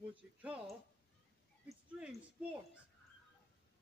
what you call extreme sports.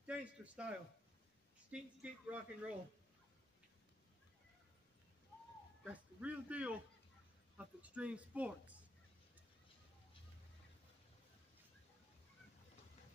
Gangster style. Skeet, skeet, rock and roll. That's the real deal of extreme sports.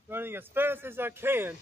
Running as fast as I can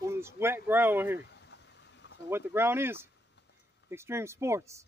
on this wet ground here. So what the ground is, extreme sports.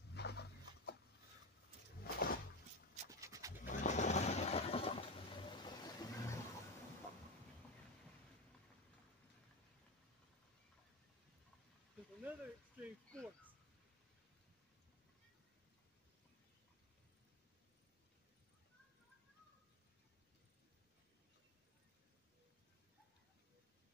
There's another extreme sports.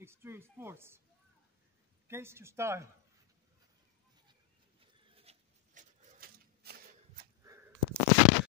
Extreme sports. Gangster style.